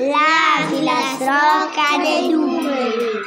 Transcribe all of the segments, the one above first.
La filastrocca dei numeri.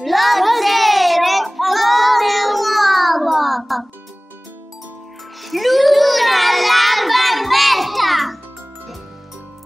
Lo zero come un uovo. L'uno alla barbetta.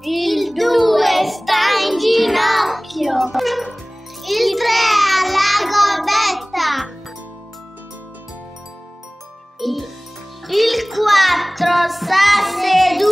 Il due sta in ginocchio. Il tre alla gobbetta. Il 4 sta seduto.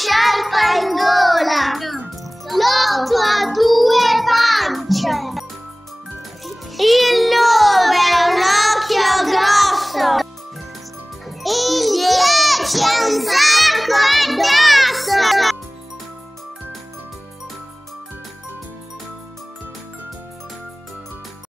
sciarpa in gola, l'otto a due pance. Io